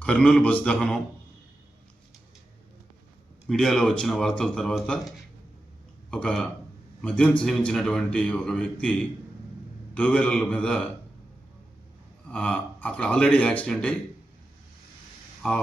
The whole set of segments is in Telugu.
కర్నూలు బస్ దహనం. మీడియాలో వచ్చిన వార్తల తర్వాత ఒక మద్యం సేవించినటువంటి ఒక వ్యక్తి టూ వీలర్ల మీద అక్కడ ఆల్రెడీ యాక్సిడెంట్ అయ్యి ఆ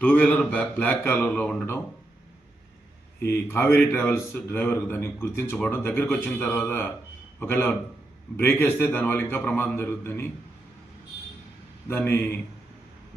టూ వీలర్ బ్లా- బ్లాక్ కలర్లో ఉండడం ఈ కావేరీ ట్రావెల్స్ డ్రైవర్కి దాన్ని గుర్తించబడడం దగ్గరికి వచ్చిన తర్వాత ఒకవేళ బ్రేక్ వేస్తే దానివల్ల ఇంకా ప్రమాదం జరుగుతుందని దాన్ని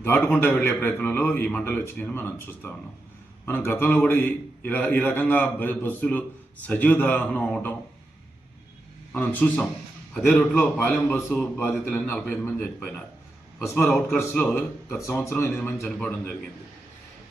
దాటుకుంటూ వెళ్ళే ప్రయత్నంలో ఈ మంటలు వచ్చినాయని మనం చూస్తూ ఉన్నాం. మనం గతంలో కూడా ఇలా ఈ రకంగా బస్సులు సజీవ దహనం అవటం మనం చూసాం. అదే రూట్లో పాలెం బస్సు బాధితులన్నీ నలభై ఎనిమిది మంది చనిపోయినారు. పస్మర్ అవుట్కట్స్లో గత సంవత్సరం ఎనిమిది మంది చనిపోవడం జరిగింది.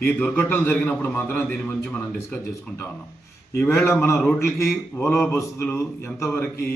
ఈ దుర్ఘటనలు జరిగినప్పుడు మాత్రం దీని గురించి మనం డిస్కస్ చేసుకుంటా ఉన్నాం. ఈవేళ మన రోడ్లకి ఓలో బస్సులు ఎంతవరకు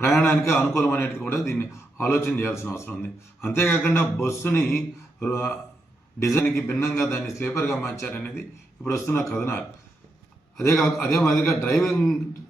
ప్రయాణానికి అనుకూలమనేది కూడా దీన్ని ఆలోచన చేయాల్సిన అవసరం ఉంది. అంతేకాకుండా బస్సుని డిజైన్కి భిన్నంగా దాన్ని స్లీపర్గా మార్చారనేది ఇప్పుడు వస్తున్న కథనాలు. అదే కాక అదే మాదిరిగా డ్రైవింగ్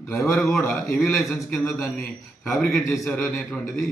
డ్రైవర్ కూడా హెవీ లైసెన్స్ కింద దాన్ని ఫ్యాబ్రికేట్ చేశారు అనేటువంటిది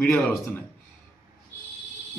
మీడియాలో వస్తున్నాయి.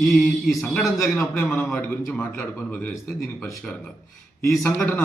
ఈ ఈ సంఘటన జరిగినప్పుడే మనం వాటి గురించి మాట్లాడుకొని వదిలేస్తే దీనికి పరిష్కారం కాదు. ఈ సంఘటన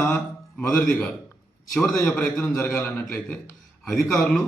మొదటిది కాదు. చివరిదయ్యే ప్రయత్నం జరగాలన్నట్లయితే అధికారులు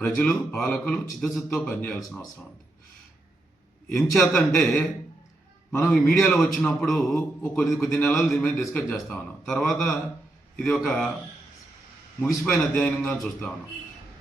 ప్రజలు పాలకులు చిత్తశుద్ధితో పనిచేయాల్సిన అవసరం ఉంది. ఎంచేత అంటే మనం ఈ మీడియాలో వచ్చినప్పుడు ఒక కొద్ది కొద్ది నెలలు దీని మీద డిస్కస్ చేస్తా ఉన్నాం. తర్వాత ఇది ఒక ముగిసిపోయిన అధ్యయనంగా చూస్తా ఉన్నాం.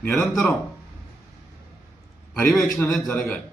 నిరంతరం పర్యవేక్షణ అనేది జరగాలి.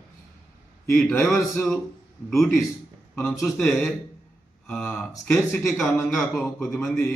ఈ డ్రైవర్స్ డ్యూటీస్ మనం చూస్తే స్కేర్ సిటీ కారణంగా కొద్దిమంది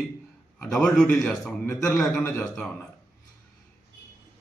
డబుల్ డ్యూటీలు చేస్తూ ఉన్నారు. నిద్ర లేకుండా చేస్తూ ఉన్నారు.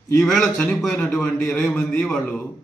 ఈవేళ చనిపోయినటువంటి ఇరవై మంది వాళ్ళు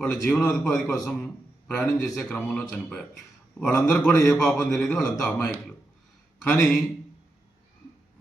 వాళ్ళ జీవనోపాధి కోసం ప్రయాణం చేసే క్రమంలో చనిపోయారు. వాళ్ళందరికీ కూడా ఏ పాపం తెలియదు వాళ్ళంతా అమాయకులు. కానీ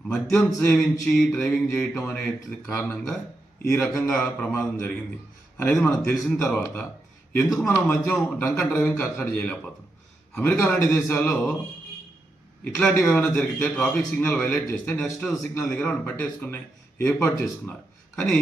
మద్యం సేవించి డ్రైవింగ్ చేయటం అనే కారణంగా ఈ రకంగా ప్రమాదం జరిగింది అనేది మనకు తెలిసిన తర్వాత ఎందుకు మనం మద్యం డ్రంక్ అండ్ డ్రైవింగ్ కట్టడి చేయలేకపోతున్నాం? అమెరికా లాంటి దేశాల్లో ఇట్లాంటివి ఏమైనా జరిగితే ట్రాఫిక్ సిగ్నల్ వైలేట్ చేస్తే నెక్స్ట్ సిగ్నల్ దగ్గర వాళ్ళు పట్టేసుకునే ఏర్పాటు చేసుకున్నారు. కానీ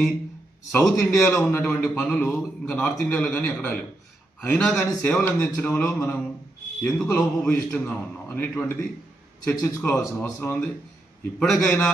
సౌత్ ఇండియాలో ఉన్నటువంటి పనులు ఇంకా నార్త్ ఇండియాలో కానీ ఎక్కడా లేవు. అయినా కానీ సేవలు అందించడంలో మనం ఎందుకు లోపభూయిష్టంగా ఉన్నాం అనేటువంటిది చర్చించుకోవాల్సిన అవసరం ఉంది. ఇప్పటికైనా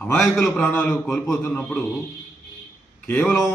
అమాయకుల ప్రాణాలు కోల్పోతున్నప్పుడు కేవలం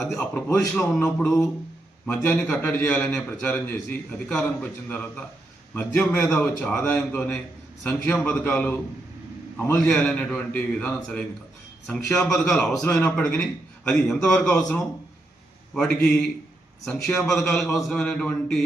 అది ఆ ప్రపోజిషన్లో ఉన్నప్పుడు మద్యాన్ని కట్టడి చేయాలనే ప్రచారం చేసి అధికారానికి వచ్చిన తర్వాత మద్యం మీద వచ్చే ఆదాయంతోనే సంక్షేమ పథకాలు అమలు చేయాలనేటువంటి విధానం సరైనది కాదు. సంక్షేమ పథకాలు అవసరమైనప్పటికీ అది ఎంతవరకు అవసరం? వాటికి సంక్షేమ పథకాలకు అవసరమైనటువంటి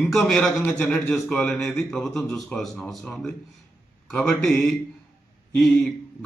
ఇన్కమ్ ఏ రకంగా జనరేట్ చేసుకోవాలనేది ప్రభుత్వం చూసుకోవాల్సిన అవసరం ఉంది. కాబట్టి ఈ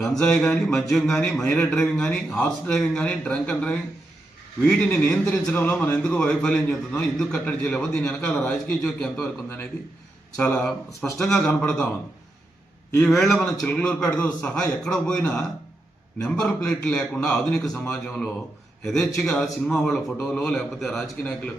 గంజాయి కానీ మద్యం కానీ మైనర్ డ్రైవింగ్ కానీ హార్స్ డ్రైవింగ్ కానీ డ్రంక్ అండ్ డ్రైవింగ్ వీటిని నియంత్రించడంలో మనం ఎందుకు వైఫల్యం చెందుతున్నాం? ఎందుకు కట్టడి చేయలేమో? దీని వెనకాల రాజకీయ జోక్యం ఎంతవరకు ఉందనేది చాలా స్పష్టంగా కనపడతా ఉంది. ఈవేళ మన చిలకలూరుపేటతో సహా ఎక్కడ పోయినా నెంబర్ ప్లేట్ లేకుండా ఆధునిక సమాజంలో యథేచ్ఛగా సినిమా వాళ్ళ ఫోటోలో లేకపోతే రాజకీయ నాయకులు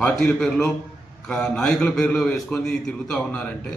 పార్టీల పేరులో కా- నాయకుల పేరులో వేసుకొని తిరుగుతూ ఉన్నారంటే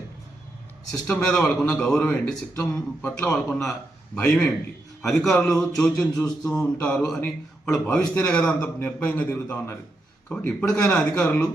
సిస్టమ్ మీద వాళ్ళకున్న గౌరవం ఏంటి? సిస్టమ్ పట్ల వాళ్ళకున్న భయం ఏమిటి? అధికారులు చోద్యం చూస్తూ ఉంటారు అని వాళ్ళు భావిస్తేనే కదా అంత నిర్భయంగా తిరుగుతూ ఉన్నారు. కాబట్టి ఇప్పటికైనా అధికారులు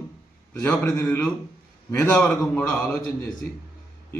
ప్రజాప్రతినిధులు మేధావర్గం కూడా ఆలోచన చేసి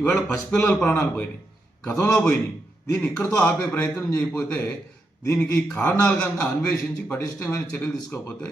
ఇవాళ పసిపిల్లల ప్రాణాలు పోయినాయి. గతంలో పోయినాయి. దీన్ని ఇక్కడితో ఆపే ప్రయత్నం చేయకపోతే దీనికి కారణాలు కనుక అన్వేషించి పటిష్టమైన చర్యలు తీసుకోకపోతే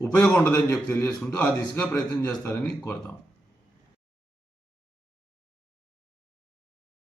ఉపయోగం ఉండదని చెప్పి తెలియజేసుకుంటూ ఆ దిశగా ప్రయత్నం చేస్తారని కోరుతాం.